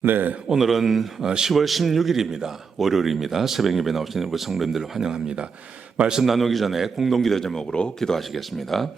네, 오늘은 10월 16일입니다. 월요일입니다. 새벽 예배 나오신 우리 성도님들을 환영합니다. 말씀 나누기 전에 공동기도 제목으로 기도하시겠습니다.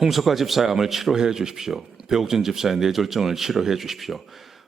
홍석화 집사의 암을 치료해 주십시오. 배옥진 집사의 뇌졸중을 치료해 주십시오.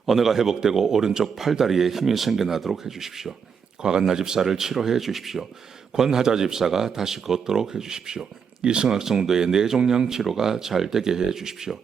언어가 회복되고 오른쪽 팔다리에 힘이 생겨나도록 해 주십시오. 과간나 집사를 치료해 주십시오. 권하자 집사가 다시 걷도록 해 주십시오. 이승학 성도의 뇌종양 치료가 잘 되게 해 주십시오.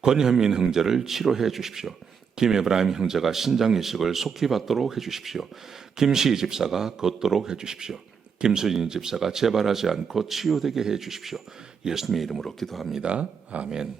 권현민 형제를 치료해 주십시오. 김에브라임 형제가 신장 이식을 속히 받도록 해주십시오. 김시희 집사가 걷도록 해주십시오. 김수진 집사가 재발하지 않고 치유되게 해주십시오. 예수님의 이름으로 기도합니다. 아멘.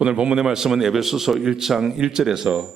오늘 본문의 말씀은 에베소서 1장 1절에서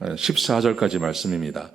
14절까지 말씀입니다.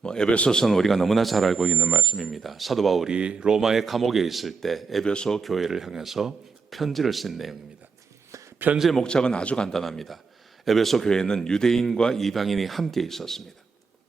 뭐 에베소서는 우리가 너무나 잘 알고 있는 말씀입니다. 사도 바울이 로마의 감옥에 있을 때 에베소 교회를 향해서 편지를 쓴 내용입니다. 편지의 목적은 아주 간단합니다. 에베소 교회는 유대인과 이방인이 함께 있었습니다.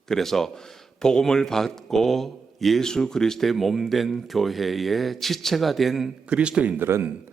그래서 복음을 받고 예수 그리스도의 몸된 교회의 지체가 된 그리스도인들은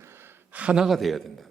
하나가 되어야 된다.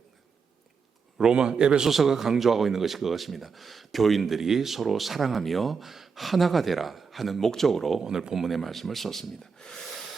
로마 에베소서가 강조하고 있는 것이 그것입니다. 교인들이 서로 사랑하며 하나가 되라 하는 목적으로 오늘 본문의 말씀을 썼습니다.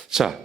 자,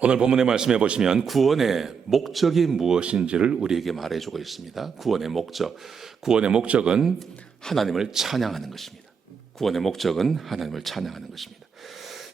오늘 본문의 말씀해 보시면 구원의 목적이 무엇인지를 우리에게 말해주고 있습니다. 구원의 목적. 구원의 목적은 하나님을 찬양하는 것입니다. 구원의 목적은 하나님을 찬양하는 것입니다.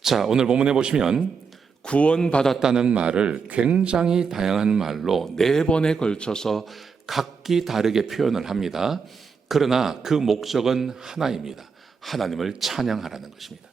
자, 오늘 본문에 보시면 구원받았다는 말을 굉장히 다양한 말로 네 번에 걸쳐서 각기 다르게 표현을 합니다. 그러나 그 목적은 하나입니다. 하나님을 찬양하라는 것입니다.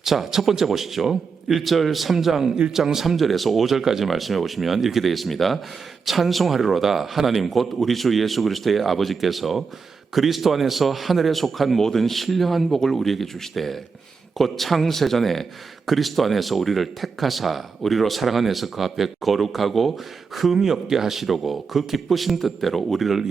자, 첫 번째 보시죠. 1절 3장 1장 3절에서 5절까지 말씀해 보시면 이렇게 되어 있습니다. 찬송하리로다 하나님 곧 우리 주 예수 그리스도의 아버지께서 그리스도 안에서 하늘에 속한 모든 신령한 복을 우리에게 주시되 곧 창세 전에 그리스도 안에서 우리를 택하사 우리로 사랑 안에서 그 앞에 거룩하고 흠이 없게 하시려고 그 기쁘신 뜻대로 우리를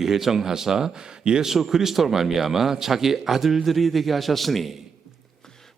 예정하사 예수 그리스도로 말미암아 자기 아들들이 되게 하셨으니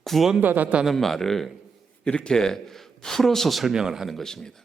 구원받았다는 말을 이렇게 풀어서 설명을 하는 것입니다.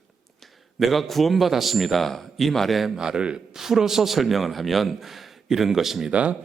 내가 구원받았습니다. 이 말의 말을 풀어서 설명을 하면 이런 것입니다.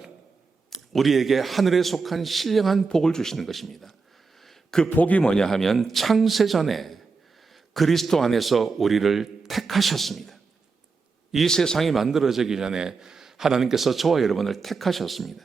우리에게 하늘에 속한 신령한 복을 주시는 것입니다. 그 복이 뭐냐 하면 창세전에 그리스도 안에서 우리를 택하셨습니다. 이 세상이 만들어지기 전에 하나님께서 저와 여러분을 택하셨습니다.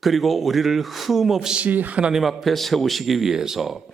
그리고 우리를 흠 없이 하나님 앞에 세우시기 위해서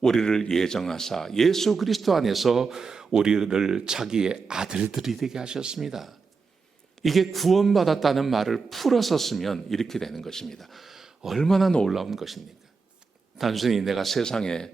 우리를 예정하사 예수 그리스도 안에서 우리를 자기의 아들들이 되게 하셨습니다. 이게 구원받았다는 말을 풀어서 쓰면 이렇게 되는 것입니다. 얼마나 놀라운 것입니까? 단순히 내가 세상에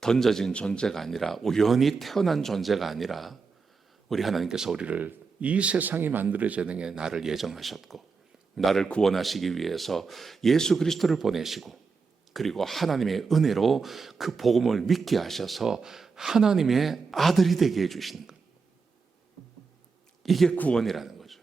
던져진 존재가 아니라 우연히 태어난 존재가 아니라 우리 하나님께서 우리를 이 세상이 만들어지는 게 나를 예정하셨고 나를 구원하시기 위해서 예수 그리스도를 보내시고 그리고 하나님의 은혜로 그 복음을 믿게 하셔서 하나님의 아들이 되게 해주시는 것. 이게 구원이라는 거죠.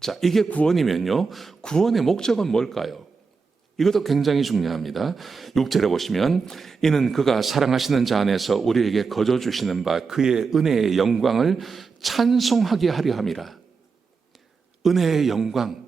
자, 이게 구원이면요. 구원의 목적은 뭘까요? 이것도 굉장히 중요합니다. 6절에 보시면 이는 그가 사랑하시는 자 안에서 우리에게 거저 주시는 바 그의 은혜의 영광을 찬송하게 하려 함이라. 은혜의 영광.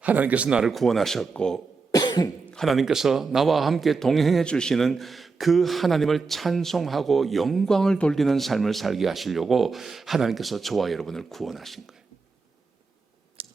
하나님께서 나를 구원하셨고 하나님께서 나와 함께 동행해 주시는 그 하나님을 찬송하고 영광을 돌리는 삶을 살게 하시려고 하나님께서 저와 여러분을 구원하신 거예요.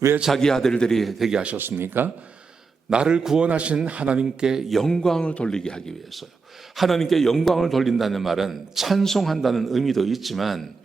왜 자기 아들들이 되게 하셨습니까? 나를 구원하신 하나님께 영광을 돌리게 하기 위해서요. 하나님께 영광을 돌린다는 말은 찬송한다는 의미도 있지만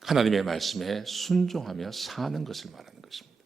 하나님의 말씀에 순종하며 사는 것을 것입니다.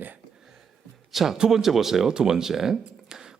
예. 자, 두 번째 보세요. 두 번째.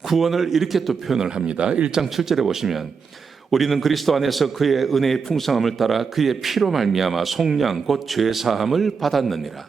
구원을 이렇게 또 표현을 합니다. 1장 7절에 보시면 우리는 그리스도 안에서 그의 은혜의 풍성함을 따라 그의 피로 말미암아 속량 곧 죄 사함을 받았느니라.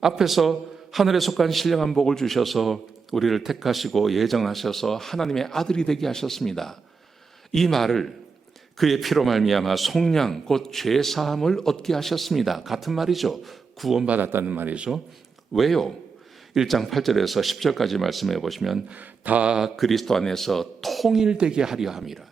앞에서 하늘에 속한 신령한 복을 주셔서 우리를 택하시고 예정하셔서 하나님의 아들이 되게 하셨습니다. 이 말을 그의 피로 말미암아 속량 곧 죄 사함을 얻게 하셨습니다. 같은 말이죠. 구원받았다는 말이죠. 왜요? 1장 8절에서 10절까지 말씀해 보시면 다 그리스도 안에서 통일되게 하려 함이라.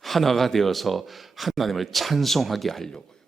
하나가 되어서 하나님을 찬송하게 하려고요.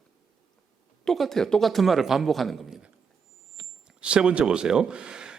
똑같아요. 똑같은 말을 반복하는 겁니다. 세 번째 보세요.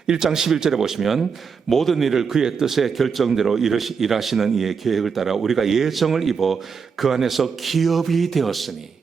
1장 11절에 보시면 모든 일을 그의 뜻의 결정대로 일하시는 이의 계획을 따라 우리가 예정을 입어 그 안에서 기업이 되었으니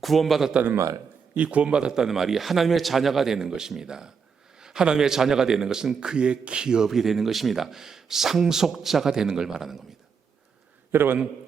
구원받았다는 말, 이 구원받았다는 말이 하나님의 자녀가 되는 것입니다. 하나님의 자녀가 되는 것은 그의 기업이 되는 것입니다. 상속자가 되는 걸 말하는 겁니다. 여러분,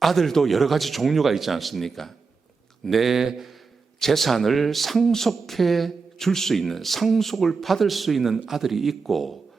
아들도 여러 가지 종류가 있지 않습니까? 내 재산을 상속해 줄 수 있는, 상속을 받을 수 있는 아들이 있고,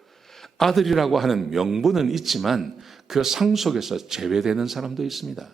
아들이라고 하는 명분은 있지만 그 상속에서 제외되는 사람도 있습니다.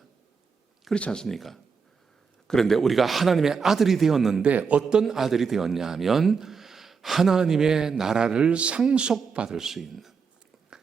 그렇지 않습니까? 그런데 우리가 하나님의 아들이 되었는데 어떤 아들이 되었냐 하면 하나님의 나라를 상속받을 수 있는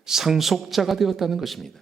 상속자가 되었다는 것입니다.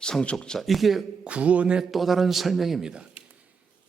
상속자. 이게 구원의 또 다른 설명입니다.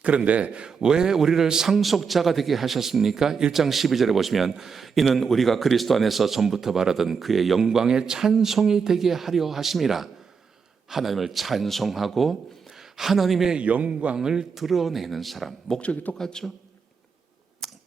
그런데 왜 우리를 상속자가 되게 하셨습니까? 1장 12절에 보시면 이는 우리가 그리스도 안에서 전부터 바라던 그의 영광의 찬송이 되게 하려 하심이라. 하나님을 찬송하고 하나님의 영광을 드러내는 사람. 목적이 똑같죠?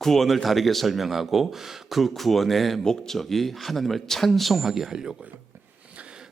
구원을 다르게 설명하고 그 구원의 목적이 하나님을 찬송하게 하려고요.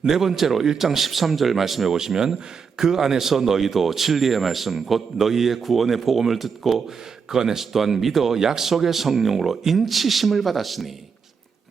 네 번째로 1장 13절 말씀해 보시면 그 안에서 너희도 진리의 말씀 곧 너희의 구원의 복음을 듣고 그 안에서 또한 믿어 약속의 성령으로 인치심을 받았으니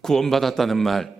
구원받았다는 말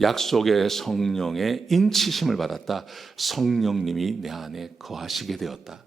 약속의 성령의 인치심을 받았다. 성령님이 내 안에 거하시게 되었다.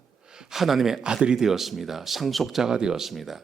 하나님의 아들이 되었습니다. 상속자가 되었습니다.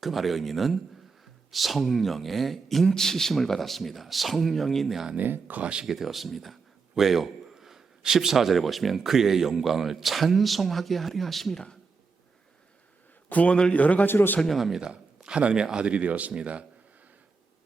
그 말의 의미는 성령의 인치심을 받았습니다. 성령이 내 안에 거하시게 되었습니다. 왜요? 14절에 보시면 그의 영광을 찬송하게 하려 하심이라. 구원을 여러 가지로 설명합니다. 하나님의 아들이 되었습니다.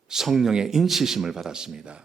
성령의 인치심을 받았습니다.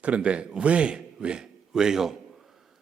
그런데 왜, 왜, 왜요?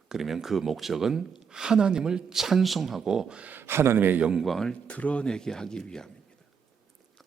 그러면 그 목적은 하나님을 찬송하고 하나님의 영광을 드러내게 하기 위함입니다.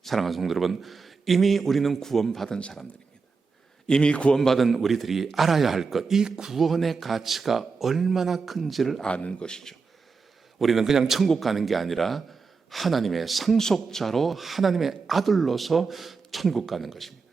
사랑하는 성도 여러분, 이미 우리는 구원받은 사람들입니다. 이미 구원받은 우리들이 알아야 할 것, 이 구원의 가치가 얼마나 큰지를 아는 것이죠. 우리는 그냥 천국 가는 게 아니라 하나님의 상속자로 하나님의 아들로서 천국 가는 것입니다.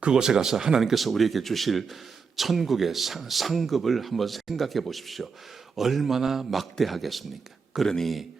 그곳에 가서 하나님께서 우리에게 주실 천국의 상- 상급을 한번 생각해 보십시오. 얼마나 막대하겠습니까? 그러니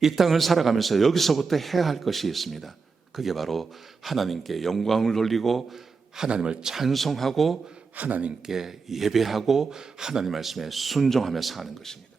이 땅을 살아가면서 여기서부터 해야 할 것이 있습니다. 그게 바로 하나님께 영광을 돌리고 하나님을 찬송하고 하나님께 예배하고 하나님 말씀에 순종하며 사는 것입니다.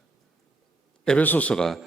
에베소서가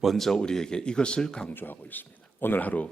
먼저 우리에게 이것을 강조하고 있습니다. 오늘 하루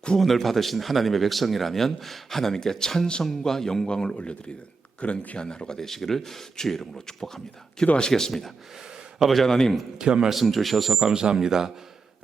구원을 받으신 하나님의 백성이라면 하나님께 찬성과 영광을 올려드리는 그런 귀한 하루가 되시기를 주의 이름으로 축복합니다. 기도하시겠습니다. 아버지 하나님, 귀한 말씀 주셔서 감사합니다.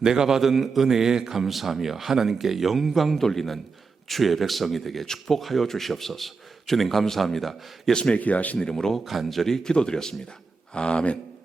내가 받은 은혜에 감사하며 하나님께 영광 돌리는 주의 백성이 되게 축복하여 주시옵소서. 주님 감사합니다. 예수님의 귀하신 이름으로 간절히 기도드렸습니다. 아멘.